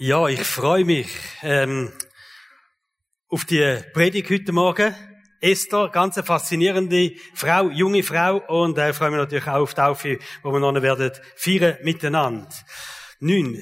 Ja, ich freue mich ähm, auf die Predigt heute Morgen. Esther, ganz eine faszinierende Frau, junge Frau und äh, freue mich natürlich auch auf die Taufe, wo wir noch werden feiern miteinander. Neun,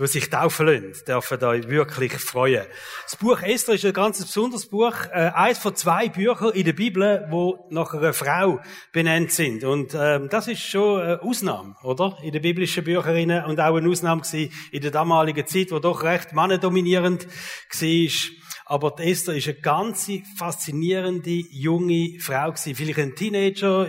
die sich taufen lassen, dürfen euch wirklich freuen. Das Buch Esther ist ein ganz besonderes Buch, äh, eines von zwei Büchern in der Bibel, wo nach einer Frau benannt sind. Und ähm, das ist schon eine Ausnahme, oder? In den biblischen Bücherinnen und auch eine Ausnahme gewesen in der damaligen Zeit, wo doch recht mannendominierend war. Aber die Esther ist eine ganz faszinierende junge Frau gewesen. Vielleicht ein Teenager,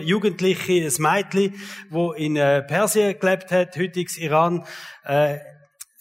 Jugendliche, ein Mädchen, wo in äh, Persien gelebt hat, heutiges Iran. Äh,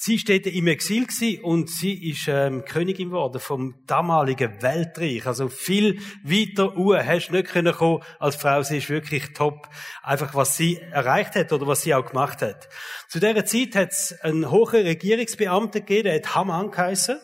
Sie steht im Exil und sie ist ähm, Königin geworden vom damaligen Weltreich. Also viel weiter uhr hast du nicht können kommen als Frau. Sie ist wirklich top. Einfach was sie erreicht hat oder was sie auch gemacht hat. Zu dieser Zeit hat es einen hohen Regierungsbeamten gegeben, der hat Haman geheißen.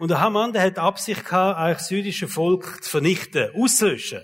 Und der Haman, der hat Absicht gehabt, eigentlich das jüdische Volk zu vernichten, auszulöschen.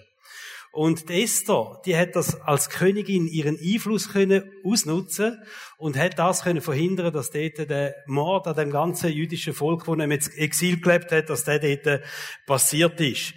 Und die Esther, die hat das als Königin ihren Einfluss können ausnutzen und hat das können verhindern, dass dort der Mord an dem ganzen jüdischen Volk, wo er im Exil gelebt hat, dass der dort passiert ist.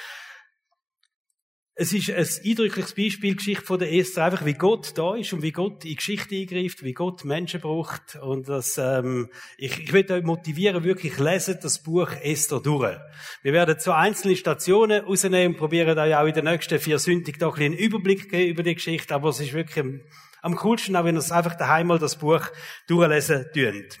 Es ist ein eindrückliches Beispiel, Geschichte von der Esther, einfach wie Gott da ist und wie Gott in Geschichte eingreift, wie Gott Menschen braucht. Und das, ähm, ich, ich möchte euch motivieren, wirklich lesen das Buch Esther durch. Wir werden so einzelne Stationen rausnehmen und probieren euch auch in den nächsten vier Sündig doch einen Überblick geben über die Geschichte. Aber es ist wirklich am, am coolsten, auch wenn ihr es einfach daheim mal das Buch durchlesen tut.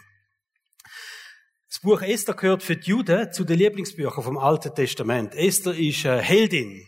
Das Buch Esther gehört für die Juden zu den Lieblingsbüchern vom Alten Testament. Esther ist eine Heldin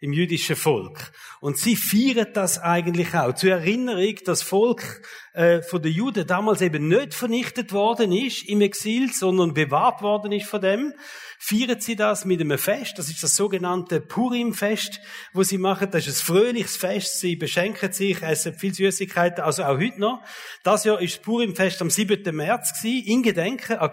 im jüdischen Volk. Und sie feiern das eigentlich auch. Zur Erinnerung, das Volk äh, von den Juden damals eben nicht vernichtet worden ist im Exil, sondern bewahrt worden ist von dem, feiern sie das mit einem Fest. Das ist das sogenannte Purim-Fest, wo sie machen. Das ist ein fröhliches Fest. Sie beschenken sich, essen viel Süßigkeiten, also auch heute noch. Das Jahr ist das Purim-Fest am 7. März gewesen, in Gedenken an die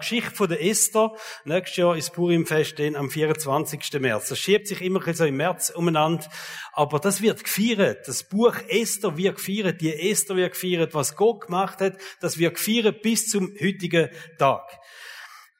Geschichte von der Esther. Nächstes Jahr ist das Purim-Fest dann am 24. März. Das schiebt sich immer so im März umeinander. Aber das wird gefeiert. Das Buch Esther wird gefeiert. Die Esther wird gefeiert. Was Gott gemacht hat, das wird gefeiert bis zum heutigen Tag.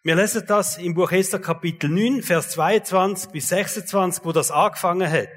Wir lesen das im Buch Esther Kapitel 9, Vers 22 bis 26, wo das angefangen hat.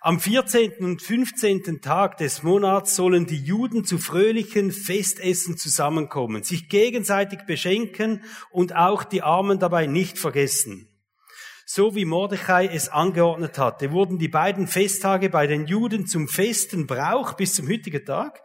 Am 14. und 15. Tag des Monats sollen die Juden zu fröhlichen Festessen zusammenkommen, sich gegenseitig beschenken und auch die Armen dabei nicht vergessen. So wie Mordechai es angeordnet hatte, wurden die beiden Festtage bei den Juden zum festen Brauch bis zum heutigen Tag.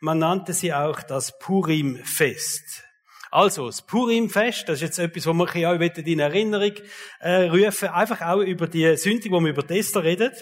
Man nannte sie auch das Purim-Fest. Also, das Purim-Fest, das ist jetzt etwas, wo wir auch in Erinnerung äh, rufen, einfach auch über die Sünde, wo wir über die Esther reden.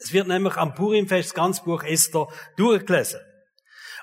Es wird nämlich am Purim-Fest das ganze Buch Esther durchgelesen.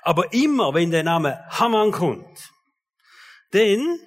Aber immer, wenn der Name Haman kommt, dann,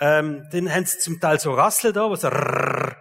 ähm, dann haben sie zum Teil so Rasseln da, was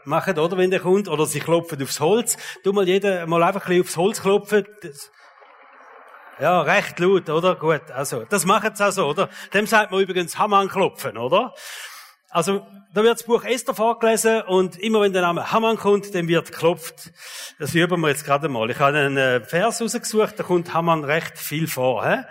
machen, oder, wenn der kommt, oder sie klopfen aufs Holz. Du mal jeder mal einfach ein bisschen aufs Holz klopfen. Das, ja, recht laut, oder? Gut, also, das machen sie also, oder? Dem sagt man übrigens Hamann klopfen, oder? Also, da wird das Buch Esther vorgelesen und immer wenn der Name Hamann kommt, dann wird geklopft. Das üben wir jetzt gerade mal. Ich habe einen äh, Vers rausgesucht, da kommt Hamann recht viel vor. He?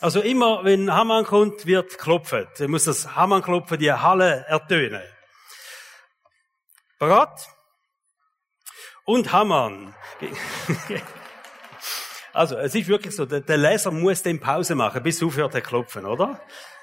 Also immer, wenn Hamann kommt, wird geklopft. Dann muss das Hamann klopfen, die Halle ertönen. Bereit? Und Hamann. Also, es ist wirklich so, der, der Leser muss den Pause machen, bis aufhört er klopfen, oder?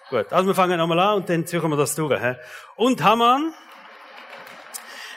Gut, also wir fangen nochmal an und dann ziehen wir das durch. He? Und Haman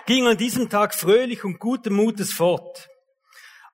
ging an diesem Tag fröhlich und guten Mutes fort.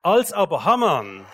Als aber Haman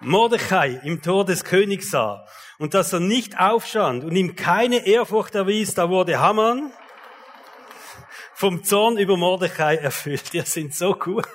Mordechai im Tor des Königs sah und dass er nicht aufstand und ihm keine Ehrfurcht erwies, da wurde Haman vom Zorn über Mordechai erfüllt. Die sind so gut.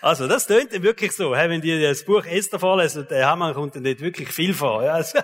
Also, das tönt wirklich so, wenn die das Buch Esther vorlesen, der Hamann kommt dann nicht wirklich viel vor. Ja. Also,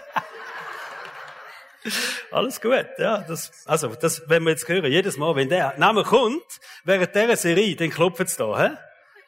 alles gut, ja. Das, also, das, wenn wir jetzt hören, jedes Mal, wenn der Name kommt, während dieser Serie, dann klopft es da, hä?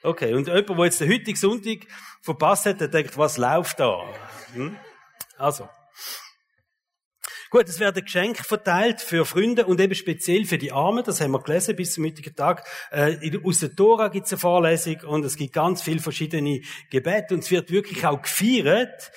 Okay. Und jemand, der jetzt den heutigen Sonntag verpasst hat, der denkt, was läuft da? Hm? Also. Gut, es werden Geschenke verteilt für Freunde und eben speziell für die Armen. Das haben wir gelesen bis zum heutigen Tag. Äh, aus der Tora gibt es eine Vorlesung und es gibt ganz viele verschiedene Gebete und es wird wirklich auch gefeiert.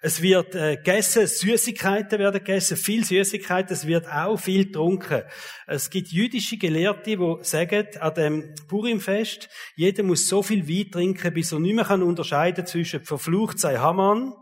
Es wird äh, gegessen, Süßigkeiten werden gegessen, viel Süßigkeiten, es wird auch viel getrunken. Es gibt jüdische Gelehrte, die sagen, an dem Purimfest, jeder muss so viel Wein trinken, bis er nicht mehr kann unterscheiden zwischen verflucht sei Haman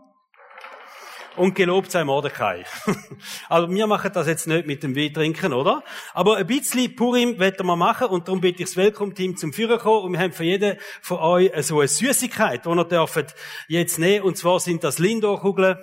und gelobt sei Mordecai. also wir machen das jetzt nicht mit dem Wein trinken, oder? Aber ein bisschen Purim werden wir machen und darum bitte ich das Welcome-Team zum Führer kommen und wir haben für jeden von euch so eine Süßigkeit, die ihr dürft jetzt nehmen und zwar sind das Lindor-Kugeln.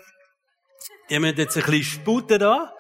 Ihr müsst jetzt ein bisschen sputen da.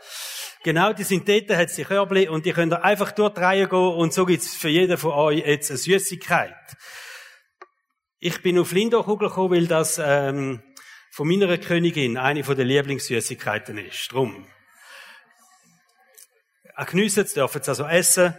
Genau, die sind dort, hat die Körbli und die könnt ihr einfach dort gehen und so gibt's für jeden von euch jetzt eine Süßigkeit. Ich bin auf Lindor-Kugel gekommen, weil das ähm, von meiner Königin eine von den Lieblingssüßigkeiten ist. Drum. Auch geniessen, dürfen es also essen.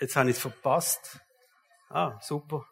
Jetzt habe ich es verpasst. Ah, super.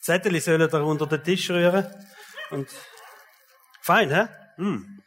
Zettel sollen da unter den Tisch rühren. Und fein, hä? Mm.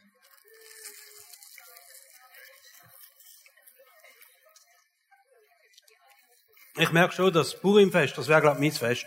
Ich merke schon, das Purimfest, das wäre, glaube ich, mein Fest.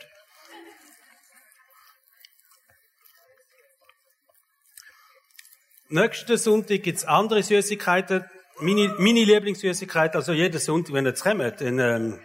Nächsten Sonntag gibt es andere Süßigkeiten. Meine, meine Lieblingssüßigkeit, also jeden Sonntag, wenn ihr jetzt kommt, dann ähm,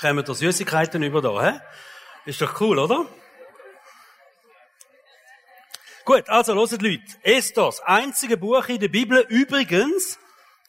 kommen da Süßigkeiten über da. Hä? Ist doch cool, oder? Gut, also hört Leute. Esther, das einzige Buch in der Bibel übrigens,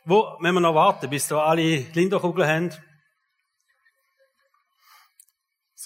wo, wenn wir noch warten, bis da alle Linderkugeln haben,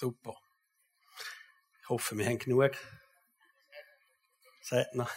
Super. Ich hoffe, wir haben genug. Seht noch.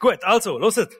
Gut, also, loset.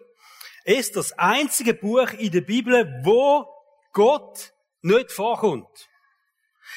ist das einzige Buch in der Bibel, wo Gott nicht vorkommt.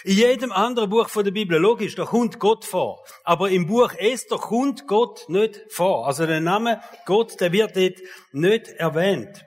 In jedem anderen Buch von der Bibel, logisch, da kommt Gott vor. Aber im Buch Esther kommt Gott nicht vor. Also der Name Gott, der wird dort nicht erwähnt.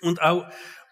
Und auch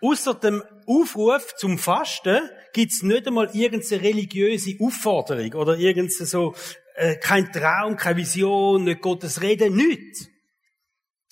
außer dem Aufruf zum Fasten gibt's nicht einmal irgendeine religiöse Aufforderung oder irgendeine so, äh, kein Traum, keine Vision, nicht Gottes Reden, nichts.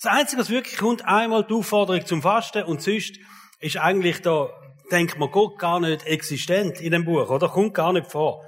Das Einzige, was wirklich kommt, einmal die Aufforderung zum Fasten und sonst ist eigentlich da, denkt man, Gott gar nicht existent in dem Buch, oder? Kommt gar nicht vor.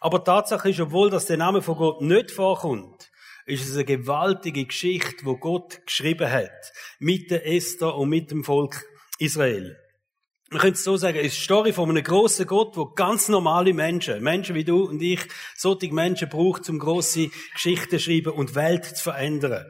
Aber Tatsache ist, obwohl das der Name von Gott nicht vorkommt, ist es eine gewaltige Geschichte, wo Gott geschrieben hat. Mit der Esther und mit dem Volk Israel. Man könnte es so sagen, es ist die Story von einem grossen Gott, wo ganz normale Menschen, Menschen wie du und ich, solche Menschen braucht, um grosse Geschichten zu schreiben und Welt zu verändern.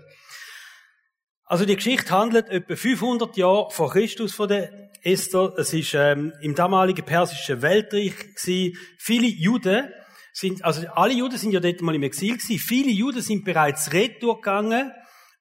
Also die Geschichte handelt etwa 500 Jahre vor Christus von der Esther. Es ist ähm, im damaligen persischen Weltreich gewesen. Viele Juden sind, also alle Juden sind ja dort mal im Exil gewesen. Viele Juden sind bereits retour gegangen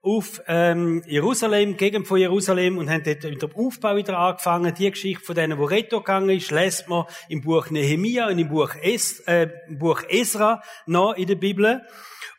auf ähm, Jerusalem, Gegend von Jerusalem und haben dort mit dem Aufbau wieder angefangen. Die Geschichte von denen, die Retto gegangen ist, lässt man im Buch Nehemia und im Buch, es, äh, im Buch Esra noch in der Bibel.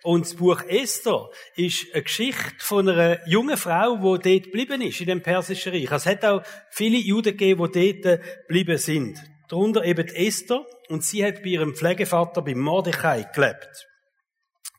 Und das Buch Esther ist eine Geschichte von einer jungen Frau, die dort geblieben ist, in dem persischen Reich. Also es hat auch viele Juden gegeben, die dort geblieben sind. Darunter eben Esther. Und sie hat bei ihrem Pflegevater, bei Mordechai, gelebt.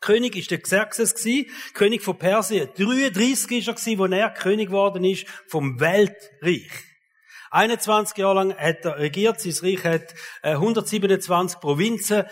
König ist der Xerxes gewesen, König von Persien. 33 ist er gewesen, wo er König geworden ist vom Weltreich. 21 Jahre lang hat er regiert. Sein Reich hat 127 äh, Provinzen,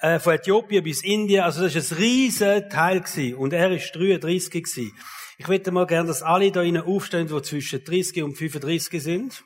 äh, von Äthiopien bis Indien. Also das ist ein riesen Teil gewesen. Und er ist 33 gewesen. Ich möchte mal gerne, dass alle da innen aufstehen, die zwischen 30 und 35 sind.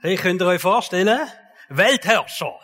Hey, könnt ihr euch vorstellen? Weltherrscher.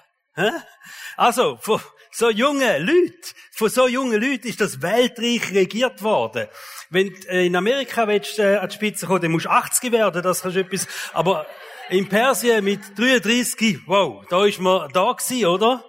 Also, von, so junge Leute, von so jungen Leuten ist das Weltreich regiert worden. Wenn du äh, in Amerika willst, äh, an die Spitze kommen, dann musst du 80 werden, das kannst du etwas, aber in Persien mit 33, wow, da ist man da gewesen, oder?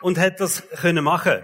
Und hat das können machen.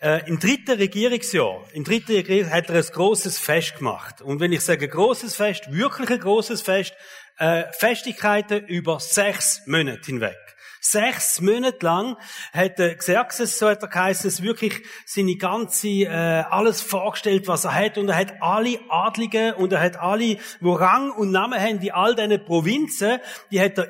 Äh, Im dritten Regierungsjahr, im dritten Regierungsjahr hat er ein großes Fest gemacht. Und wenn ich sage großes Fest, wirklich ein großes Fest, äh, Festigkeiten über sechs Monate hinweg. Sechs Monate lang hat der Xerxes, so hat er geheißen, wirklich seine ganze, äh, alles vorgestellt, was er hat. Und er hat alle Adligen und er hat alle, wo Rang und Namen haben, die all diese Provinzen, die hat er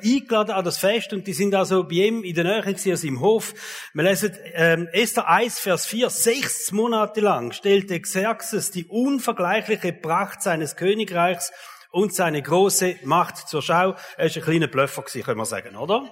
eingeladen an das Fest und die sind also bei ihm in der Nähe gewesen, also im Hof. Wir lesen, ähm, Esther 1, Vers 4, sechs Monate lang stellte Xerxes die unvergleichliche Pracht seines Königreichs und seine große Macht zur Schau. Er ist ein kleiner Blöffer gewesen, können wir sagen, oder?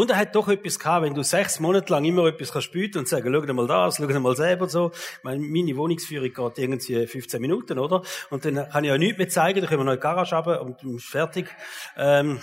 Und er hat doch etwas gehabt, wenn du sechs Monate lang immer etwas kannst bieten und sagen, schau dir mal das, schau dir mal selber so. Meine, Wohnungsführung geht irgendwie 15 Minuten, oder? Und dann kann ich auch nichts mehr zeigen, dann können wir noch in die Garage runter und fertig. Ähm,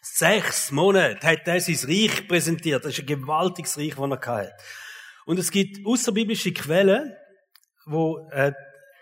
sechs Monate hat er sein Reich präsentiert. Das ist ein gewaltiges Reich, das er hatte. Und es gibt außerbiblische Quellen, wo äh,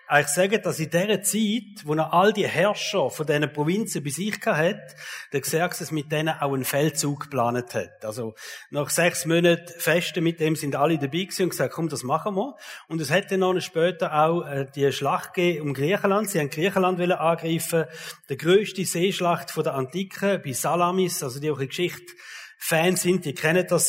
eigentlich sagen, dass in dieser Zeit, wo er all die Herrscher von diesen Provinzen bei sich hatte, der Xerxes mit denen auch einen Feldzug geplant hat. Also, nach sechs Monaten Festen mit dem sind alle dabei gewesen und gesagt, komm, das machen wir. Und es hätte noch später auch äh, die Schlacht um Griechenland. Sie haben Griechenland angreifen. Die grösste Seeschlacht von der Antike bei Salamis, also die auch in Geschichte Fans sind, die kennen das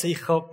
sicher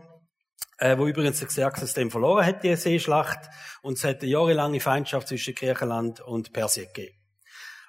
äh, wo übrigens der Xerxes dem verloren hat, die Seeschlacht, und es hat eine jahrelange Feindschaft zwischen Griechenland und Persien gegeben.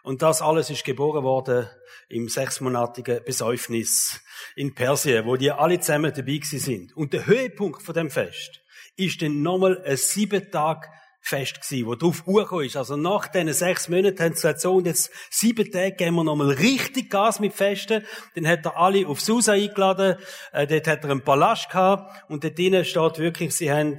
Und das alles ist geboren worden im sechsmonatigen Besäufnis in Persien, wo die alle zusammen dabei sind. Und der Höhepunkt von dem Fest ist dann nochmal ein sieben Tag Fest gewesen, wo drauf hochgekommen ist. Also nach diesen sechs Monaten haben sie gesagt, so, und jetzt sieben Tage geben wir nochmal richtig Gas mit Festen. Dann hat er alle auf Susa eingeladen, äh, dort hat er einen Palast gehabt, und dort drinnen steht wirklich, sie haben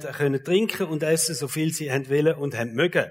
können trinken und essen, so viel sie haben wollen und haben mögen.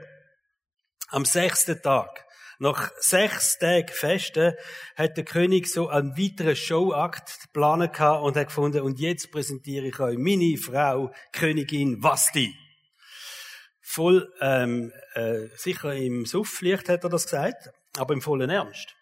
Am sechsten Tag, nach sechs Tagen Festen, hat der König so einen weiteren Showakt geplant und hat gefunden, und jetzt präsentiere ich euch meine Frau, Königin Vasti voll ähm, äh, sicher im Sufflicht hat er das gesagt, aber im vollen Ernst.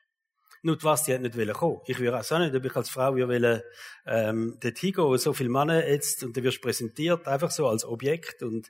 Nur was die hat nicht wollen kommen. Ich würde auch nicht, ob ich als Frau wollen, ähm, dort hingehen, so viele Männer jetzt, und dann wirst du präsentiert, einfach so als Objekt, und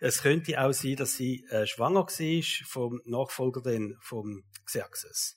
es könnte auch sein, dass sie äh, schwanger war vom Nachfolger den, vom Xerxes.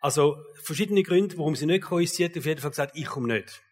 Also, verschiedene Gründe, warum sie nicht gekommen ist. Sie hat auf jeden Fall gesagt, ich komme nicht.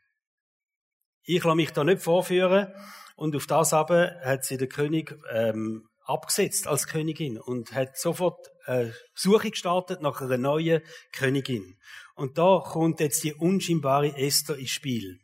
Ich lasse mich da nicht vorführen. Und auf das aber hat sie der König ähm, abgesetzt als Königin und hat sofort äh, Suche gestartet nach einer neuen Königin. Und da kommt jetzt die unscheinbare Esther ins Spiel.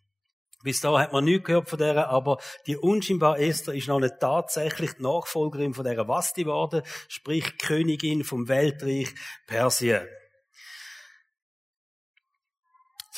Bis da hat man nichts gehört von der, aber die unscheinbare Esther ist noch nicht tatsächlich die Nachfolgerin von der Vasti geworden, sprich Königin vom Weltreich Persien.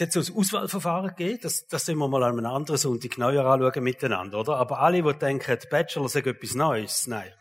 Hat so ein Auswahlverfahren gegeben, das, das sollen wir mal an einem anderen Sonntag genauer anschauen miteinander, oder? Aber alle, die denken, Bachelor sei etwas Neues, nein.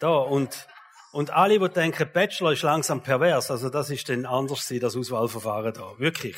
Da, und, und alle, die denken, Bachelor ist langsam pervers, also das ist dann anders das Auswahlverfahren da. Wirklich.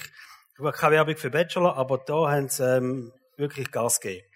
Ich habe keine Werbung für Bachelor, aber da haben sie ähm, wirklich Gas gegeben.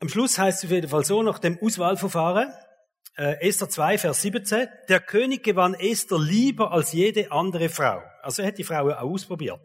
Am Schluss heißt es auf jeden Fall so, nach dem Auswahlverfahren, äh, Esther 2, Vers 17. Der König gewann Esther lieber als jede andere Frau. Also er hat die Frau ausprobiert.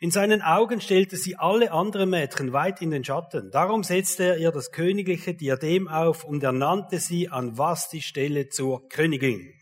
In seinen Augen stellte sie alle anderen Mädchen weit in den Schatten. Darum setzte er ihr das königliche Diadem auf und ernannte sie an was die Stelle zur Königin.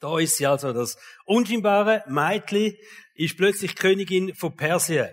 Da ist sie also das unscheinbare Meitli, ist plötzlich Königin von Persien.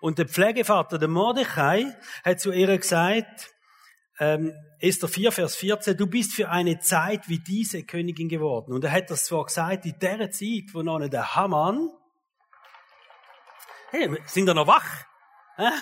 Und der Pflegevater, der Mordechai, hat zu ihr gesagt, ähm, Esther 4, Vers 14, du bist für eine Zeit wie diese Königin geworden. Und er hat das zwar gesagt, in der Zeit, wo noch nicht der Haman, hey, sind da noch wach?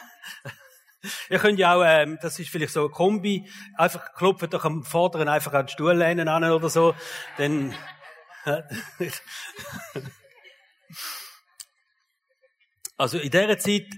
Ihr könnt ja auch, ähm, das ist vielleicht so ein Kombi, einfach klopfen doch am Vorderen einfach an den Stuhllehnen an oder so, dann, also in der Zeit,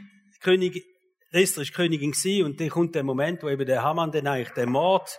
König Esther ist Königin gewesen, und dann kommt der Moment, wo eben der Haman dann eigentlich den Mord,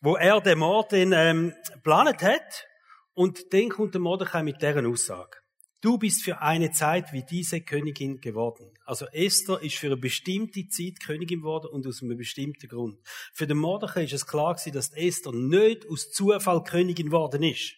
wo er den Mord dann, ähm, geplant hat, und dann kommt der Mordechai mit deren Aussage. Du bist für eine Zeit wie diese Königin geworden. Also Esther ist für eine bestimmte Zeit Königin geworden und aus einem bestimmten Grund. Für den Mordechai ist es klar gewesen, dass Esther nicht aus Zufall Königin geworden ist,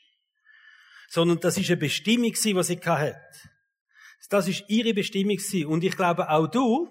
sondern das ist eine Bestimmung gewesen, was sie hatte. Das ist ihre Bestimmung gewesen. Und ich glaube, auch du,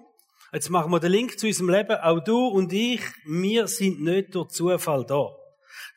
jetzt machen wir den Link zu unserem Leben, auch du und ich, wir sind nicht durch Zufall da.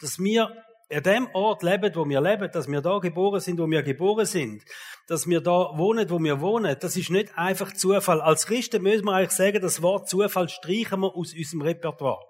Dass wir an dem Ort leben, wo wir leben, dass wir da geboren sind, wo wir geboren sind, dass wir da wohnen, wo wir wohnen, das ist nicht einfach Zufall. Als Christen müssen wir eigentlich sagen, das Wort Zufall streichen wir aus unserem Repertoire.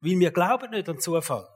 Weil wir glauben nicht an Zufall.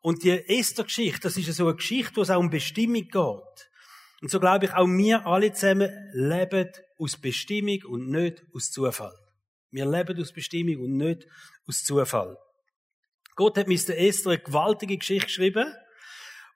Und die Esther-Geschichte, das ist so eine Geschichte, wo es auch um Bestimmung geht. Und so glaube ich, auch wir alle zusammen leben aus Bestimmung und nicht aus Zufall. Wir leben aus Bestimmung und nicht aus Zufall. Gott hat der Esther eine gewaltige Geschichte geschrieben.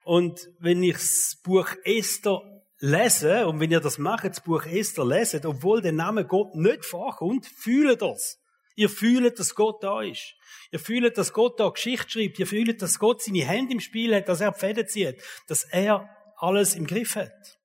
Und wenn ich das Buch Esther lese, und wenn ihr das macht, das Buch Esther leset, obwohl der Name Gott nicht vorkommt, fühlt das. Ihr fühlt, dass Gott da ist. Ihr fühlt, dass Gott da Geschichte schreibt. Ihr fühlt, dass Gott seine Hände im Spiel hat, dass er Fäden zieht, dass er alles im Griff hat.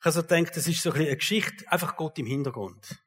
Ich also denke, das ist so eine Geschichte, einfach Gott im Hintergrund.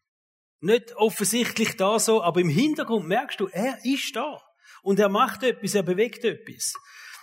Nicht offensichtlich da so, aber im Hintergrund merkst du, er ist da. Und er macht etwas, er bewegt etwas.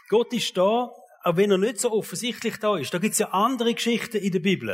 Gott ist da, auch wenn er nicht so offensichtlich da ist. Da gibt es ja andere Geschichten in der Bibel.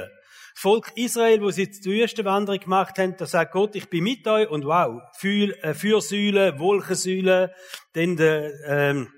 Das Volk Israel, wo sie die Wüstenwanderung gemacht haben, da sagt Gott, ich bin mit euch und wow, äh, Fürsäule, Wolkensäule, dann der, ähm,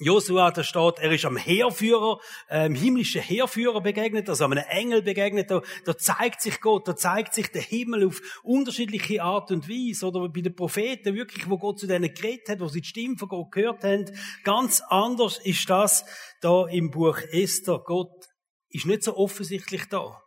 Josua, da steht, er ist am Heerführer, ähm, himmlischen Heerführer begegnet, also einem Engel begegnet, da, da zeigt sich Gott, da zeigt sich der Himmel auf unterschiedliche Art und Weise, oder bei den Propheten wirklich, wo Gott zu denen geredet hat, wo sie die Stimme von Gott gehört haben, ganz anders ist das da im Buch Esther. Gott ist nicht so offensichtlich da.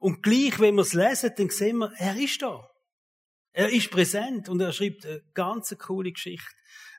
Und gleich, wenn wir es lesen, dann sehen wir, er ist da. Er ist präsent und er schreibt eine ganz coole Geschichte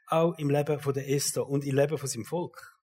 auch im Leben von der Esther und im Leben von seinem Volk.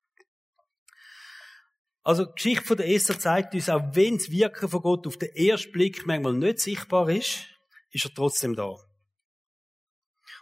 Also die Geschichte von der Esther zeigt uns, auch wenn das Wirken von Gott auf den ersten Blick manchmal nicht sichtbar ist, ist er trotzdem da.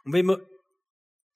Und wenn wir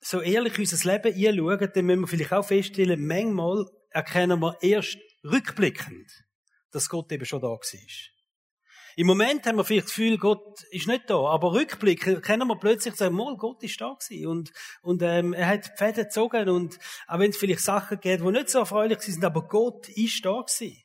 so ehrlich unser Leben anschauen, dann müssen wir vielleicht auch feststellen, manchmal erkennen wir erst rückblickend, dass Gott eben schon da war. Im Moment haben wir vielleicht das Gefühl, Gott ist nicht da, aber rückblickend können wir plötzlich sagen, mal, Gott ist da gewesen und, und ähm, er hat die Fäden gezogen und auch wenn es vielleicht Sachen gibt, die nicht so erfreulich sind, aber Gott ist da gewesen.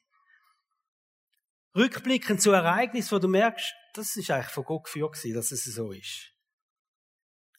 Rückblickend zu Ereignissen, wo du merkst, das ist eigentlich von Gott geführt gewesen, dass es so ist.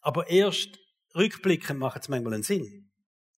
Aber erst rückblickend macht es manchmal einen Sinn.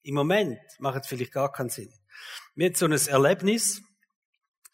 Im Moment macht es vielleicht gar keinen Sinn. Wir haben so ein Erlebnis,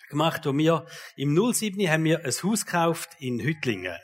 gemacht, wo wir im 07 haben wir ein Haus gekauft in Hüttlingen.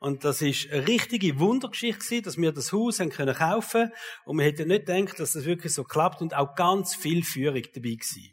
Und das ist eine richtige Wundergeschichte gewesen, dass wir das Haus haben können kaufen und wir hätten nicht gedacht, dass das wirklich so klappt und auch ganz viel Führung dabei gewesen.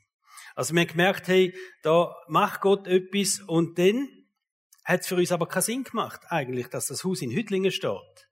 Also wir haben gemerkt, hey, da macht Gott etwas und dann hat es für uns aber keinen Sinn gemacht, eigentlich, dass das Haus in Hüttlingen steht.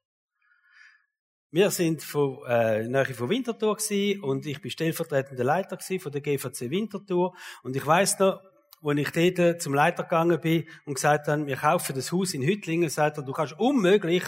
Wir sind von, äh, nahe von Winterthur gewesen, und ich bin stellvertretender Leiter gewesen von der GVC Winterthur und ich weiß noch, als ich dort zum Leiter gegangen bin und gesagt habe, wir kaufen das Haus in Hüttlingen, sagt er, du kannst unmöglich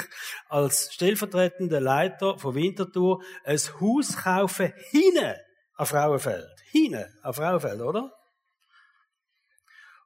als stellvertretender Leiter von Winterthur ein Haus kaufen hinten an Frauenfeld. Hinten an Frauenfeld, oder?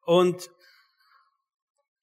Und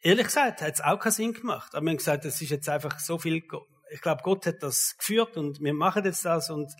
ehrlich gesagt, hat es auch keinen Sinn gemacht. Aber wir haben gesagt, es ist jetzt einfach so viel, ich glaube, Gott hat das geführt und wir machen jetzt das und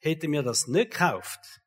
hätten wir das nicht gekauft,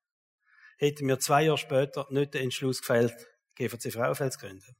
hätten wir zwei Jahre später nicht den Entschluss gefällt, GVC Frauenfeld zu gründen.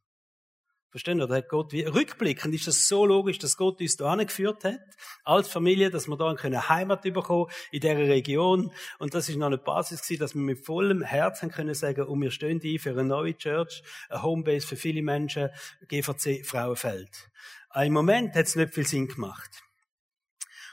Verstehen? Da hat Gott, wie, rückblickend ist das so logisch, dass Gott uns da geführt hat, als Familie, dass wir da eine Heimat bekommen in dieser Region. Und das ist noch eine Basis gewesen, dass wir mit vollem Herzen können sagen, und wir stehen ein für eine neue Church, eine Homebase für viele Menschen, GVC Frauenfeld. Im Moment hat es nicht viel Sinn gemacht.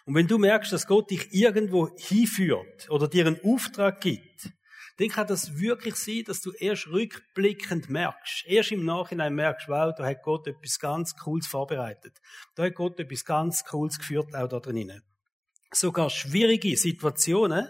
Und wenn du merkst, dass Gott dich irgendwo hinführt oder dir einen Auftrag gibt, dann kann das wirklich sein, dass du erst rückblickend merkst, erst im Nachhinein merkst, wow, da hat Gott etwas ganz Cooles vorbereitet. Da hat Gott etwas ganz Cooles geführt, auch da drinnen. Sogar schwierige Situationen,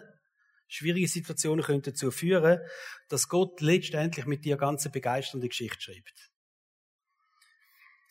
schwierige Situationen können dazu führen, dass Gott letztendlich mit dir ganze begeisternde Geschichte schreibt.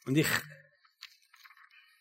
Und ich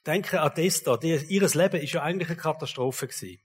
denke an Testa, ihres Leben ist ja eigentlich eine Katastrophe gewesen.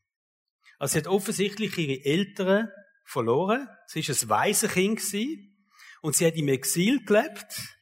Also sie hat offensichtlich ihre Eltern verloren. Sie war ein Waisenkind und sie hat im Exil gelebt.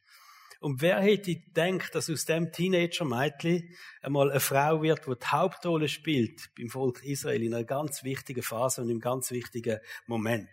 Und wer hätte gedacht, dass aus dem Teenager-Mädchen einmal eine Frau wird, die die Hauptrolle spielt beim Volk Israel in einer ganz wichtigen Phase und im ganz wichtigen Moment.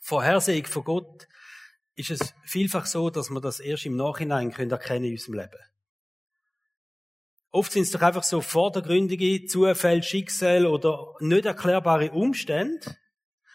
Vorhersehung von Gott ist es vielfach so, dass man das erst im Nachhinein können erkennen in unserem Leben. Oft sind es doch einfach so vordergründige Zufälle, Schicksal oder nicht erklärbare Umstände,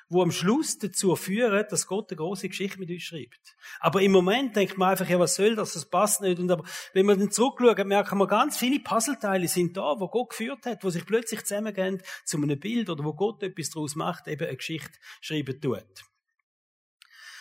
wo am Schluss dazu führen, dass Gott eine große Geschichte mit uns schreibt. Aber im Moment denkt man einfach, ja, was soll das? Das passt nicht. Und aber, wenn wir dann zurückschauen, merken wir, ganz viele Puzzleteile sind da, wo Gott geführt hat, wo sich plötzlich zusammengehen zu einem Bild oder wo Gott etwas daraus macht, eben eine Geschichte schreiben tut.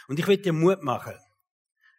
Und ich will dir Mut machen.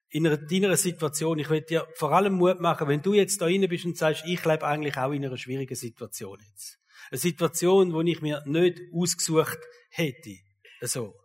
In einer, deiner Situation, ich will dir vor allem Mut machen, wenn du jetzt da rein bist und sagst, ich lebe eigentlich auch in einer schwierigen Situation jetzt. Eine Situation, die ich mir nicht ausgesucht hätte. So.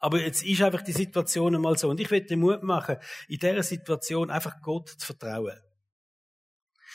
Aber jetzt ist einfach die Situation einmal so. Und ich will den Mut machen, in dieser Situation einfach Gott zu vertrauen.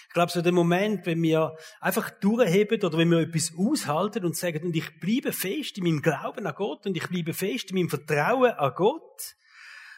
Ich glaube, so der Moment, wenn wir einfach durchheben oder wenn wir etwas aushalten und sagen, und ich bleibe fest in meinem Glauben an Gott und ich bleibe fest in meinem Vertrauen an Gott,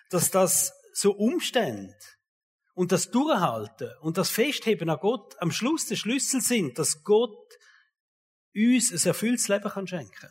dass das so Umstände und das Durchhalten und das Festheben an Gott am Schluss der Schlüssel sind, dass Gott uns ein erfülltes Leben kann schenken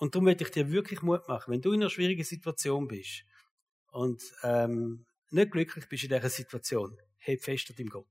Und darum möchte ich dir wirklich Mut machen, wenn du in einer schwierigen Situation bist und ähm, nicht glücklich bist in dieser Situation, heb fest an deinem Gott.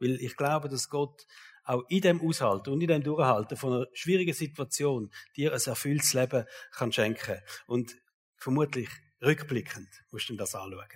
Weil ich glaube, dass Gott auch in dem Aushalten und in dem Durchhalten von einer schwierigen Situation dir ein erfülltes Leben kann schenken. Und vermutlich rückblickend musst du das anschauen.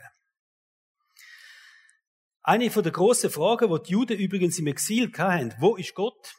Eine von der grossen Fragen, die die Juden übrigens im Exil hatten, wo ist Gott?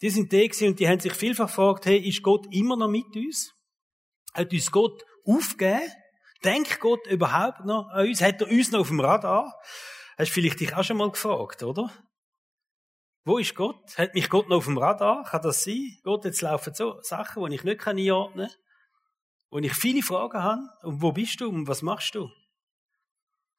Die sind die und die haben sich vielfach gefragt, hey, ist Gott immer noch mit uns? Hat uns Gott aufgegeben? Denkt Gott überhaupt noch an uns? Hat er uns noch auf dem Radar? Hast du vielleicht dich auch schon mal gefragt, oder? Wo ist Gott? Hat mich Gott noch auf dem Radar? Kann das sein? Gott, jetzt laufen so Sachen, die ich nicht einordnen kann, wo ich viele Fragen habe. Und wo bist du und was machst du?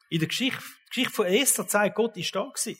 In der Geschichte, Geschichte von Esther zeigt, Gott ist da gewesen.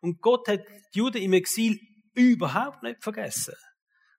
Und Gott hat die Juden im Exil überhaupt nicht vergessen.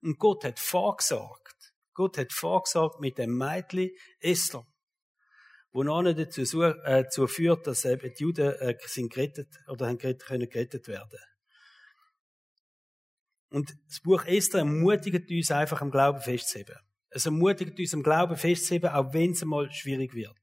Und Gott hat vorgesorgt. Gott hat vorgesorgt mit dem Mädchen Esther wo noch nicht dazu, äh, dazu führt, dass eben die Juden äh, sind gerettet oder haben gerettet, können gerettet werden. Und das Buch Esther ermutigt uns einfach am Glauben festzuheben. Es ermutigt uns am Glauben festzuheben, auch wenn es einmal schwierig wird.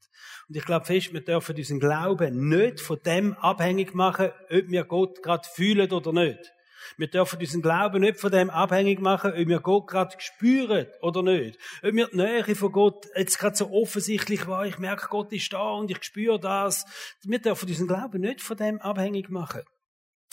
Und ich glaube fest, wir dürfen unseren Glauben nicht von dem abhängig machen, ob wir Gott gerade fühlen oder nicht. Wir dürfen unseren Glauben nicht von dem abhängig machen, ob wir Gott gerade spüren oder nicht. Ob wir die Nähe von Gott jetzt gerade so offensichtlich war, ich merke, Gott ist da und ich spüre das. Wir dürfen unseren Glauben nicht von dem abhängig machen.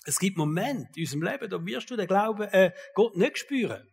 Es gibt Momente in unserem Leben, da wirst du den Glauben, äh, Gott nicht spüren.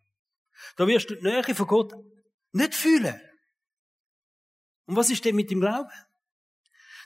Da wirst du die Nähe von Gott nicht fühlen. Und was ist denn mit dem Glauben?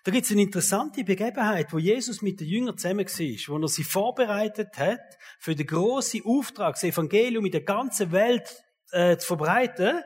Da gibt es eine interessante Begebenheit, wo Jesus mit den Jüngern zusammen war, wo er sie vorbereitet hat für den grossen Auftrag, das Evangelium in der ganzen Welt äh, zu verbreiten.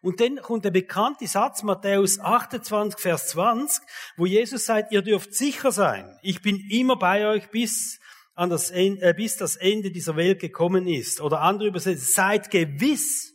Und dann kommt der bekannte Satz, Matthäus 28, Vers 20, wo Jesus sagt, ihr dürft sicher sein, ich bin immer bei euch bis an das Ende, äh, bis das Ende dieser Welt gekommen ist. Oder andere übersetzen, seid gewiss,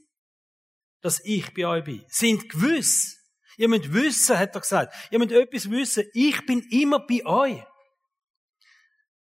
dass ich bei euch bin. Sind gewiss. Ihr müsst wissen, hat er gesagt. Ihr müsst etwas wissen. Ich bin immer bei euch.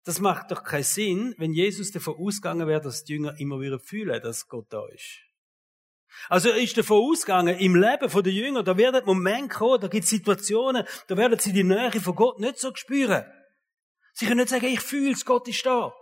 Das macht doch keinen Sinn, wenn Jesus davon ausgegangen wäre, dass die Jünger immer wieder fühlen, dass Gott da ist. Also er ist davon ausgegangen, im Leben der Jünger, da werden Momente kommen, da gibt es Situationen, da werden sie die Nähe von Gott nicht so spüren. Sie können nicht sagen, ich fühle es, Gott ist da.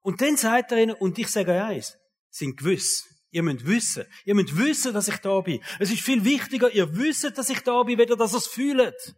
Und dann sagt er ihnen, und ich sage eins, sind gewiss, Ihr müsst wissen. Ihr müsst wissen, dass ich da bin. Es ist viel wichtiger, ihr wisst, dass ich da bin, weder dass ihr es fühlt.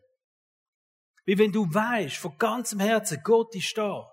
Wie wenn du weißt, von ganzem Herzen, Gott ist da.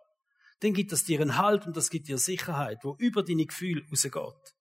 Dann gibt das dir einen Halt und das gibt dir Sicherheit, wo über deine Gefühle rausgeht.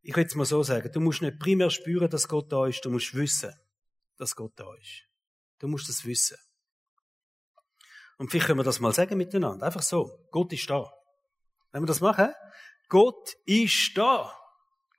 Ich will es mal so sagen, du musst nicht primär spüren, dass Gott da ist, du musst wissen, dass Gott da ist. Du musst das wissen. Und vielleicht können wir das mal sagen miteinander. Einfach so. Gott ist da. Wenn wir das machen, Gott ist da.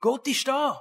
Gott ist da.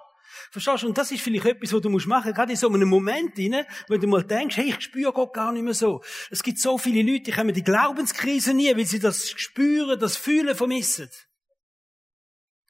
Verstehst du? Und das ist vielleicht etwas, was du musst machen, gerade in so einem Moment rein, wo du mal denkst, hey, ich spüre Gott gar nicht mehr so. Es gibt so viele Leute, die haben die Glaubenskrise nie, weil sie das spüren, das Fühlen vermissen.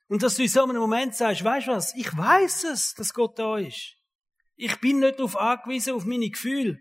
Und dass du in so einem Moment sagst, weißt du was, ich weiß es, dass Gott da ist. Ich bin nicht darauf angewiesen, auf meine Gefühle.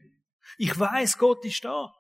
Ich weiß, Gott ist da.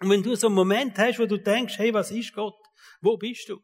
Und wenn du so einen Moment hast, wo du denkst, hey, was ist Gott? Wo bist du?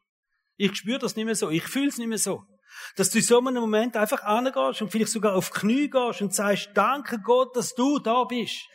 Ich spüre das nicht mehr so. Ich fühle es nicht mehr so. Dass du in so einem Moment einfach angehst und vielleicht sogar auf Knie gehst und sagst, danke Gott, dass du da bist.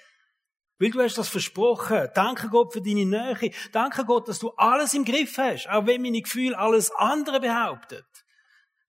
Weil du hast das versprochen. Danke Gott für deine Nähe. Danke Gott, dass du alles im Griff hast. Auch wenn meine Gefühle alles andere behauptet.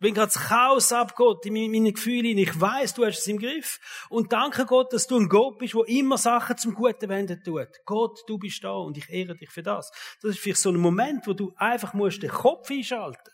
Wenn gerade Chaos abgeht in meine Gefühle, ich weiß, du hast es im Griff. Und danke Gott, dass du ein Gott bist, der immer Sachen zum Guten wenden tut. Gott, du bist da und ich ehre dich für das. Das ist vielleicht so ein Moment, wo du einfach musst den Kopf einschalten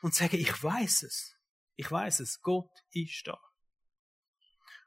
und sagen, ich weiß es. Ich weiß es. Gott ist da.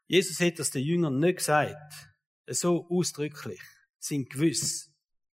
Jesus hat das den Jüngern nicht gesagt. So ausdrücklich. Sind gewiss.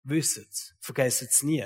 Wissen's. Vergessen's nie.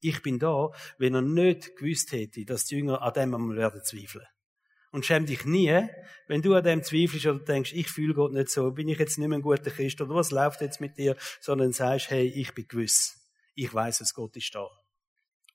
Ich bin da, wenn er nicht gewusst hätte, dass die Jünger an dem einmal werden zweifeln. Und schäm dich nie, wenn du an dem zweifelst oder denkst, ich fühle Gott nicht so, bin ich jetzt nicht mehr ein guter Christ oder was läuft jetzt mit dir, sondern sagst, hey, ich bin gewiss. Ich weiß, dass Gott ist da.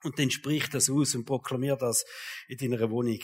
Und dann sprich das aus und proklamier das in deiner Wohnung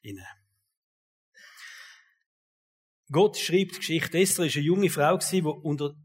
inne. Gott schreibt Geschichte. Esther ist eine junge Frau die unter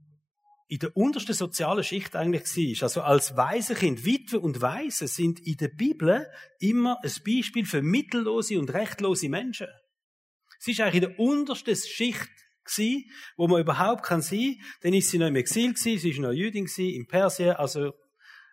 in der untersten sozialen Schicht eigentlich war. Also als Waisenkind, Witwe und Waise sind in der Bibel immer ein Beispiel für mittellose und rechtlose Menschen. Sie ist eigentlich in der untersten Schicht gewesen, wo man überhaupt kann sein. Dann ist sie noch im Exil gewesen, sie ist noch Jüdin gewesen, in Persien. Also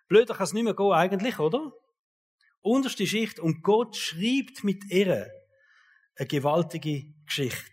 blöder kann es nicht mehr gehen eigentlich, oder? Unterste Schicht und Gott schreibt mit ihr eine gewaltige Geschichte.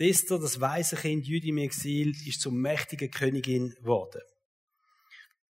Esther, das weise Kind Jüdi im Exil, ist zum mächtigen Königin geworden.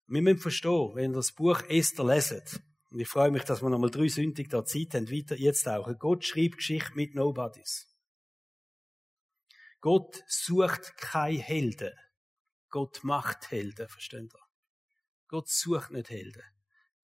Wir müssen verstehen, wenn ihr das Buch Esther leset, und ich freue mich, dass wir nochmal drei Sündig da Zeit haben, weiter jetzt auch. Gott schreibt Geschichte mit Nobodies. Gott sucht keine Helden. Gott macht Helden, versteht ihr? Gott sucht nicht Helden.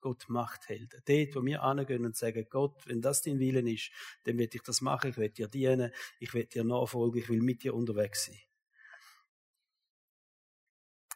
Gott macht Helden. Dort, wo wir angehen und sagen, Gott, wenn das dein Willen ist, dann will ich das machen, ich will dir dienen, ich will dir nachfolgen, ich will mit dir unterwegs sein.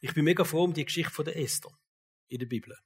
Ich bin mega froh um die Geschichte von der Esther in der Bibel.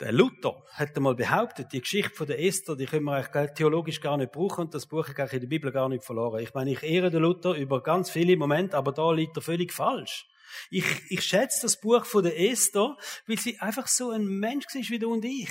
Der Luther hat einmal behauptet, die Geschichte von der Esther, die können wir eigentlich theologisch gar nicht brauchen und das Buch ist in der Bibel gar nicht verloren. Ich meine, ich ehre den Luther über ganz viele Momente, aber da liegt er völlig falsch. Ich, ich schätze das Buch von der Esther, weil sie einfach so ein Mensch ist wie du und ich.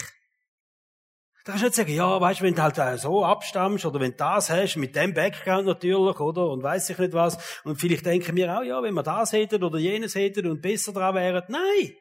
Da kannst du nicht sagen, ja, weißt du, wenn du halt so abstammst oder wenn du das hast, mit dem Background natürlich, oder, und weiß ich nicht was, und vielleicht denken wir auch, ja, wenn wir das hätten oder jenes hätten und besser dran wären. Nein!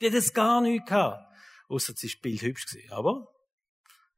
Die hat es gar nicht gehabt. Ausser sie ist bildhübsch gewesen, aber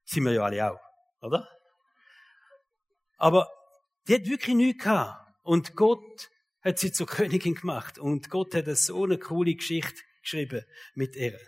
sind wir ja alle auch, oder? Aber die hat wirklich nichts gehabt. Und Gott hat sie zur Königin gemacht. Und Gott hat so eine coole Geschichte geschrieben mit ihr.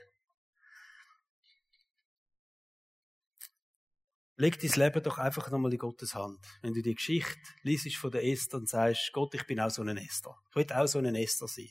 Leg dein Leben doch einfach nochmal in Gottes Hand. Wenn du die Geschichte liest von der Esther und sagst, Gott, ich bin auch so ein Esther. Ich will auch so ein Esther sein.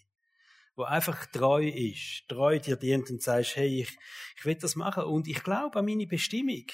Wo einfach treu ist, treu dir dient und sagst, hey, ich, ich will das machen und ich glaube an meine Bestimmung.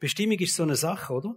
Bestimmung ist so eine Sache, oder?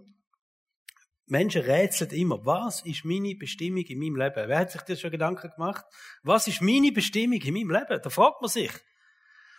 Menschen rätseln immer, was ist meine Bestimmung in meinem Leben? Wer hat sich das schon Gedanken gemacht? Was ist meine Bestimmung in meinem Leben? Da fragt man sich.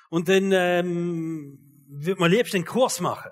Und dann ähm, würde man liebst einen Kurs machen.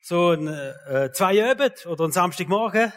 So ein, äh, zwei Abend oder ein Samstagmorgen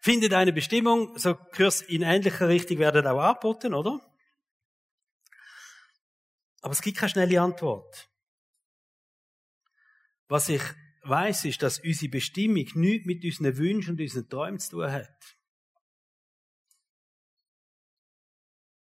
findet eine Bestimmung, so Kurs in ähnlicher Richtung werden auch angeboten, oder? Aber es gibt keine schnelle Antwort. Was ich weiß, ist, dass unsere Bestimmung nichts mit unseren Wünschen und unseren Träumen zu tun hat.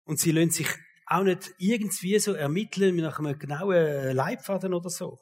Und sie lassen sich auch nicht irgendwie so ermitteln nach einem genauen Leitfaden oder so.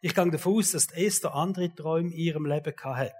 Ich gehe davon aus, dass Esther andere Träume in ihrem Leben hat,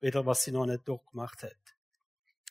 weder was sie noch nicht durchgemacht hat.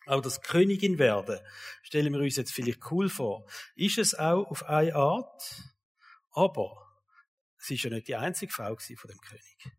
Aber das Königin werden, stellen wir uns jetzt vielleicht cool vor, ist es auch auf eine Art, aber sie ist ja nicht die einzige Frau von dem König.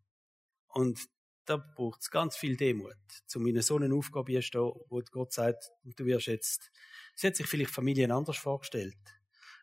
Und da braucht es ganz viel Demut, um in so eine Aufgabe zu stehen, wo Gott sagt, du wirst jetzt, sie hat sich vielleicht Familien anders vorgestellt.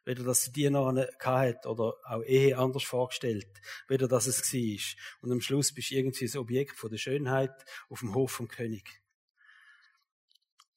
Weder, dass sie die noch hat oder auch Ehe anders vorgestellt. Weder, dass es war. Und am Schluss bist du irgendwie das Objekt von der Schönheit auf dem Hof vom König.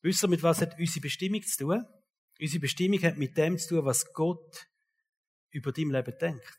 Wisst ihr, mit was hat unsere Bestimmung zu tun? Unsere Bestimmung hat mit dem zu tun, was Gott über dein Leben denkt.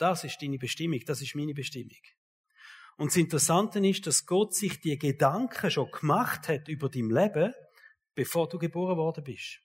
Das ist deine Bestimmung, das ist meine Bestimmung. Und das Interessante ist, dass Gott sich die Gedanken schon gemacht hat über dein Leben, bevor du geboren worden bist.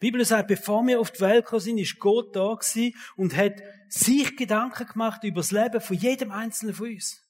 Die Bibel sagt, bevor wir auf die Welt gekommen sind, ist Gott da gewesen und hat sich Gedanken gemacht über das Leben von jedem Einzelnen von uns.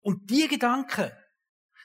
Und die Gedanken,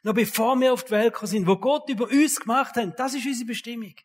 noch bevor wir auf die Welt gekommen sind, wo Gott über uns gemacht hat, das ist unsere Bestimmung.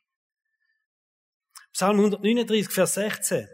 Psalm 139, Vers 16.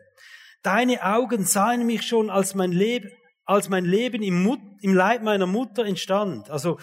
Deine Augen sahen mich schon, als mein Leben, als mein Leben im, im Leib meiner Mutter entstand. Also,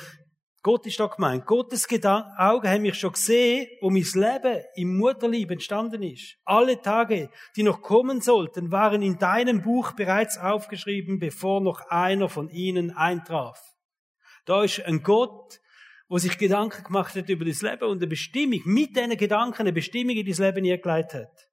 Gott ist da gemeint. Gottes Gedan Augen haben mich schon gesehen, wo mein Leben im Mutterlieb entstanden ist. Alle Tage, die noch kommen sollten, waren in deinem Buch bereits aufgeschrieben, bevor noch einer von ihnen eintraf. Da ist ein Gott, wo sich Gedanken gemacht hat über das Leben und eine Bestimmung, mit diesen Gedanken eine Bestimmung in das Leben eingeleitet hat.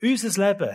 Unser Leben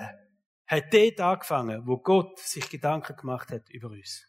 hat dort angefangen, wo Gott sich Gedanken gemacht hat über uns.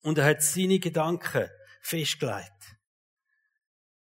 Und er hat seine Gedanken festgelegt.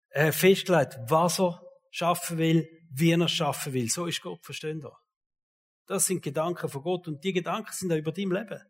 Er hat festgelegt, was er schaffen will, wie er schaffen will. So ist Gott, verstehen wir. Das sind Gedanken von Gott und die Gedanken sind auch über dein Leben.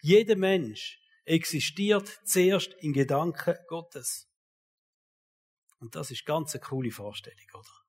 Jeder Mensch existiert zuerst in Gedanken Gottes. Und das ist ganz eine coole Vorstellung, oder?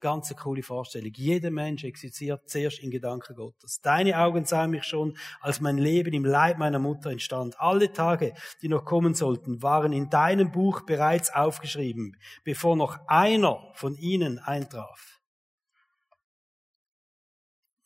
Ganz eine coole Vorstellung. Jeder Mensch existiert zuerst in Gedanken Gottes. Deine Augen sahen mich schon, als mein Leben im Leib meiner Mutter entstand. Alle Tage, die noch kommen sollten, waren in deinem Buch bereits aufgeschrieben, bevor noch einer von ihnen eintraf.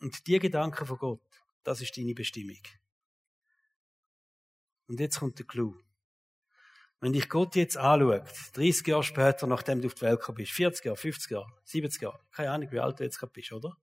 Und die Gedanken von Gott, das ist deine Bestimmung. Und jetzt kommt der Clou. Wenn dich Gott jetzt anschaut, 30 Jahre später, nachdem du auf die Welt gekommen bist, 40 Jahre, 50 Jahre, 70 Jahre, keine Ahnung, wie alt du jetzt gerade bist, oder?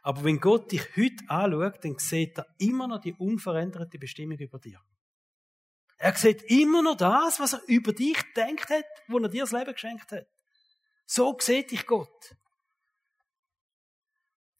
Aber wenn Gott dich heute anschaut, dann sieht er immer noch die unveränderte Bestimmung über dir. Er sieht immer noch das, was er über dich denkt hat, wo er dir das Leben geschenkt hat. So sieht dich Gott.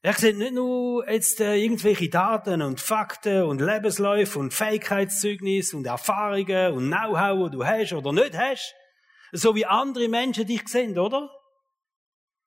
Er sieht nicht nur jetzt äh, irgendwelche Daten und Fakten und Lebensläufe und Fähigkeitszeugnisse und Erfahrungen und Know-how, die du hast oder nicht hast. So wie andere Menschen dich sehen, oder?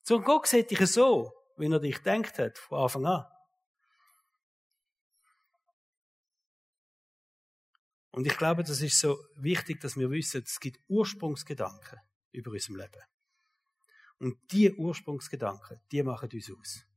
So Gott sieht dich so, wie er dich denkt hat, von Anfang an. Und ich glaube, das ist so wichtig, dass wir wissen, es gibt Ursprungsgedanken über unserem Leben. Und die Ursprungsgedanken, die machen uns aus.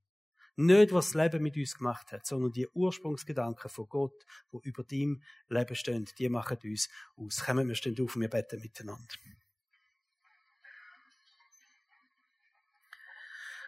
Nicht, was das Leben mit uns gemacht hat, sondern die Ursprungsgedanken von Gott, wo über deinem Leben stehen, die machen uns aus. Kommen wir stehen auf wir beten miteinander.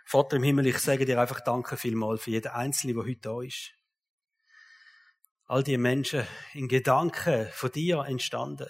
Vater im Himmel, ich sage dir einfach Danke vielmal für jeden Einzelnen, der heute da ist. All die Menschen in Gedanken von dir entstanden.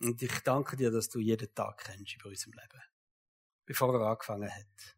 Und ich danke dir, dass du jeden Tag kennst über unserem Leben, bevor er angefangen hat.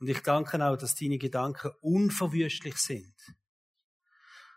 Und ich danke auch, dass deine Gedanken unverwüstlich sind.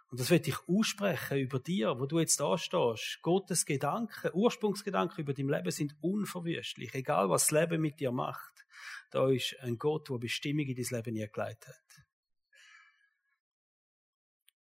Und das will ich aussprechen über dir, wo du jetzt da stehst. Gottes Gedanken, Ursprungsgedanken über dein Leben sind unverwüstlich. Egal, was das Leben mit dir macht. Da ist ein Gott, der Bestimmung in dein Leben eingeleitet hat.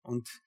Und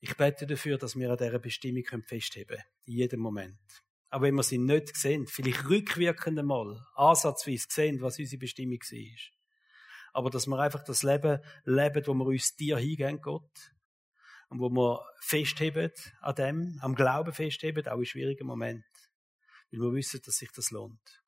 ich bete dafür, dass wir an dieser Bestimmung festheben können. In jedem Moment. Auch wenn wir sie nicht sehen, vielleicht rückwirkend einmal, ansatzweise sehen, was unsere Bestimmung war aber dass wir einfach das Leben leben, wo wir uns dir hingehen, Gott. Und wo wir festheben an dem, am Glauben festheben, auch in schwierigen Momenten. Weil wir wissen, dass sich das lohnt.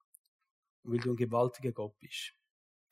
Und weil du ein gewaltiger Gott bist.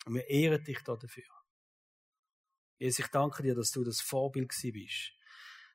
Und wir ehren dich da dafür. Jesus, ich danke dir, dass du das Vorbild bist.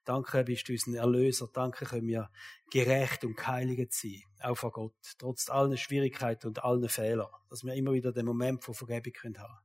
Danke bist du unser Erlöser. Danke können wir gerecht und geheiligt sein. Auch vor Gott. Trotz allen Schwierigkeiten und allen Fehlern. Dass wir immer wieder den Moment von Vergebung haben können.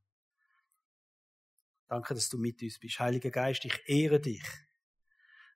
Danke, dass du mit uns bist. Heiliger Geist, ich ehre dich,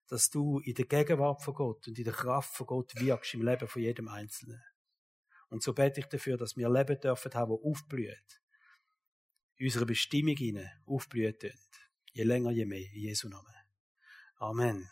dass du in der Gegenwart von Gott und in der Kraft von Gott wirkst im Leben von jedem Einzelnen. Und so bete ich dafür, dass wir Leben dürfen haben, wo aufblüht. In unserer Bestimmung aufblüht. Je länger, je mehr. In Jesu Namen. Amen.